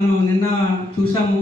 మనం నిన్న చూసాము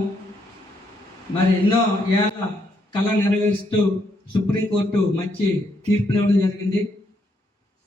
మరి ఎన్నో ఏళ్ళ కళ నెరవేరుస్తూ సుప్రీంకోర్టు మంచి తీర్పునివ్వడం జరిగింది.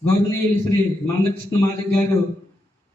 గౌరవనీయులు శ్రీ మందకృష్ణ మాదిక్ గారు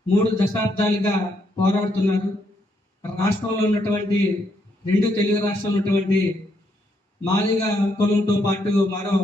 మూడు దశాబ్దాలుగా పోరాడుతున్నారు. రాష్ట్రంలో ఉన్నటువంటి రెండు తెలుగు రాష్ట్రంలో ఉన్నటువంటి మాదిగ కులంతో పాటు మరో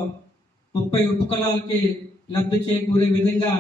ముప్పై ఉపకులాలకి లబ్ధి చేకూరే విధంగా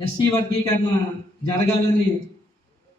ఎస్సీ వర్గీకరణ జరగాలని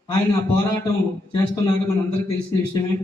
ఆయన పోరాటం చేస్తున్నారు మనందరికీ తెలిసిన విషయమే.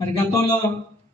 మరి గతంలో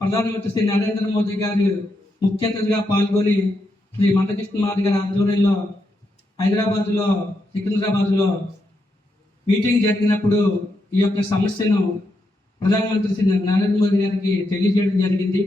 ప్రధానమంత్రి శ్రీ నరేంద్ర మోదీ గారు ముఖ్య అతిథిగా పాల్గొని శ్రీ మందకృష్ణ మాది గారి ఆధ్వర్యంలో హైదరాబాద్లో సికింద్రాబాద్లో మీటింగ్ జరిగినప్పుడు ఈ యొక్క సమస్యను ప్రధానమంత్రి శ్రీ నరేంద్ర మోదీ గారికి తెలియజేయడం జరిగింది.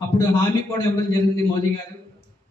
అప్పుడు హామీ కూడా ఇవ్వడం జరిగింది మోదీ గారు.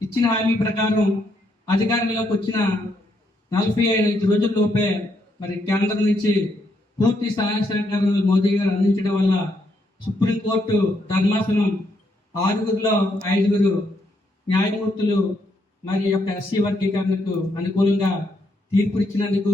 ఇచ్చిన హామీ ప్రకారం అధికారంలోకి వచ్చిన నలభై ఐదు రోజుల్లోపే మరి కేంద్రం నుంచి పూర్తి సహాయ సహకారాలు మోదీ గారు అందించడం వల్ల సుప్రీంకోర్టు ధర్మాసనం ఆరుగురిలో ఐదుగురు న్యాయమూర్తులు మరి యొక్క ఎస్సీ వర్గీకరణకు అనుకూలంగా తీర్పు ఇచ్చినందుకు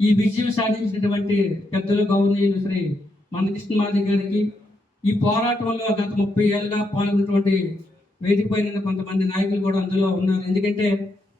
ఈ విజయం సాధించినటువంటి పెద్దలు గౌరవనీయులు శ్రీ మందకృష్ణ మాది గారికి ఈ పోరాటంలో గత ముప్పై ఏళ్ళుగా పాల్గొన్నటువంటి వేదికపైన కొంతమంది నాయకులు కూడా అందులో ఉన్నారు. ఎందుకంటే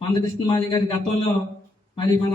మందకృష్ణ మాది గారి గతంలో మరి మన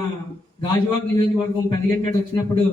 గాజువాక్ నియోజకవర్గం పెరిగేటాడు వచ్చినప్పుడు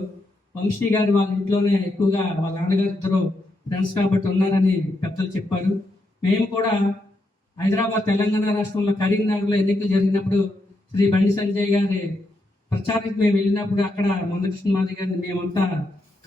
వంశీ గారు వాళ్ళ ఇంట్లోనే ఎక్కువగా వాళ్ళ నాన్నగారు ఇద్దరు ఫ్రెండ్స్ కాబట్టి ఉన్నారని పెద్దలు చెప్పారు. మేము కూడా హైదరాబాద్ తెలంగాణ రాష్ట్రంలో కరీంనగర్లో ఎన్నికలు జరిగినప్పుడు శ్రీ బండి సంజయ్ గారి ప్రచారానికి మేము వెళ్ళినప్పుడు అక్కడ మందకృష్ణ మాది గారిని మేమంతా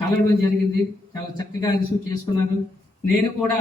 కలవడం జరిగింది. చాలా చక్కగా రిసీవ్ చేసుకున్నారు. నేను కూడా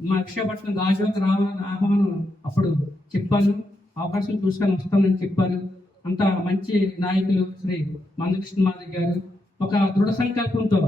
మా విశాఖపట్నం గాజువాక రావాలని ఆహ్వానం అప్పుడు చెప్పాను. అవకాశం చూసుకొని వస్తానని చెప్పారు. అంత మంచి నాయకులు శ్రీ మందకృష్ణ మాదిరి గారు. ఒక దృఢ సంకల్పంతో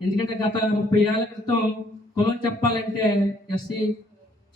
ఎందుకంటే గత ముప్పై ఏళ్ళ క్రితం కులం చెప్పాలంటే ఎస్సీ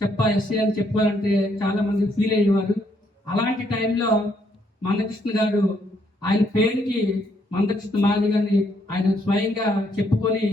చెప్ప ఎస్సీ అని చెప్పాలంటే చాలామంది ఫీల్ అయ్యేవారు. అలాంటి టైంలో మందకృష్ణ గారు ఆయన పేరుకి మందకృష్ణ మాది గారిని ఆయన స్వయంగా చెప్పుకొని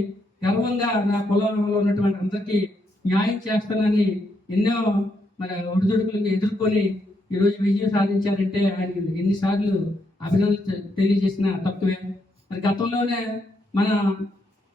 గర్వంగా నా కులంలో ఉన్నటువంటి అందరికీ న్యాయం చేస్తానని ఎన్నో మరి ఒడిదుడుకులకు ఎదుర్కొని ఈరోజు విజయం సాధించారంటే ఆయన ఎన్నిసార్లు అభినందనలు తెలియజేసిన తక్కువే మరి గతంలోనే మన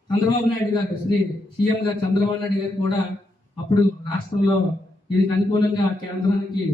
చంద్రబాబు నాయుడు గారు శ్రీ సీఎం గారు చంద్రబాబు నాయుడు గారు కూడా అప్పుడు రాష్ట్రంలో దీనికి అనుకూలంగా కేంద్రానికి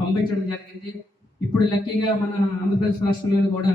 పంపించడం జరిగింది. ఇప్పుడు లక్కీగా మన ఆంధ్రప్రదేశ్ రాష్ట్రంలో కూడా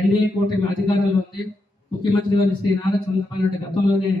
ఎన్డీఏ కూటమి అధికారంలో ఉంది. ముఖ్యమంత్రి గారు శ్రీ నారా చంద్రబాబు నాయుడు గతంలోనే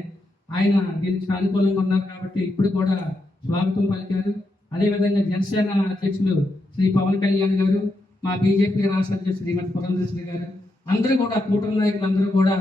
ఆయన దీనికి అనుకూలంగా ఉన్నారు కాబట్టి ఇప్పుడు కూడా స్వాగతం పలికారు. అదేవిధంగా జనసేన అధ్యక్షులు శ్రీ పవన్ కళ్యాణ్ గారు మా బీజేపీ రాష్ట్ర అధ్యక్షుడు శ్రీమతి పురంధేశ్వరి గారు అందరూ కూడా కూటమి నాయకులు అందరూ కూడా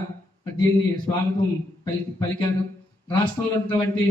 దీన్ని స్వాగతం పలికి పలికారు. రాష్ట్రంలో ఉన్నటువంటి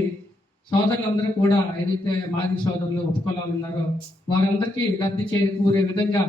సోదరులందరూ కూడా ఏదైతే మాజీ సోదరులు ఉపకులాలు ఉన్నారో వారందరికీ లబ్ధి చేకూరే విధంగా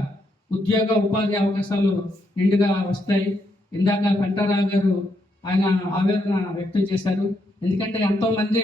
ఉద్యోగ ఉపాధి అవకాశాలు నిండుగా వస్తాయి. ఇందాక పెంటారావు గారు ఆయన ఆవేదన వ్యక్తం చేశారు. ఎందుకంటే ఎంతోమంది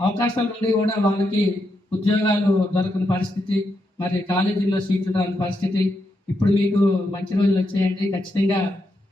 అవకాశాలు ఉండి కూడా వాళ్ళకి ఉద్యోగాలు దొరకని పరిస్థితి మరి కాలేజీలో సీట్లు రాని పరిస్థితి. ఇప్పుడు మీకు మంచి రోజులు వచ్చాయండి. ఖచ్చితంగా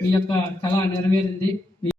మీ యొక్క కళ నెరవేరింది.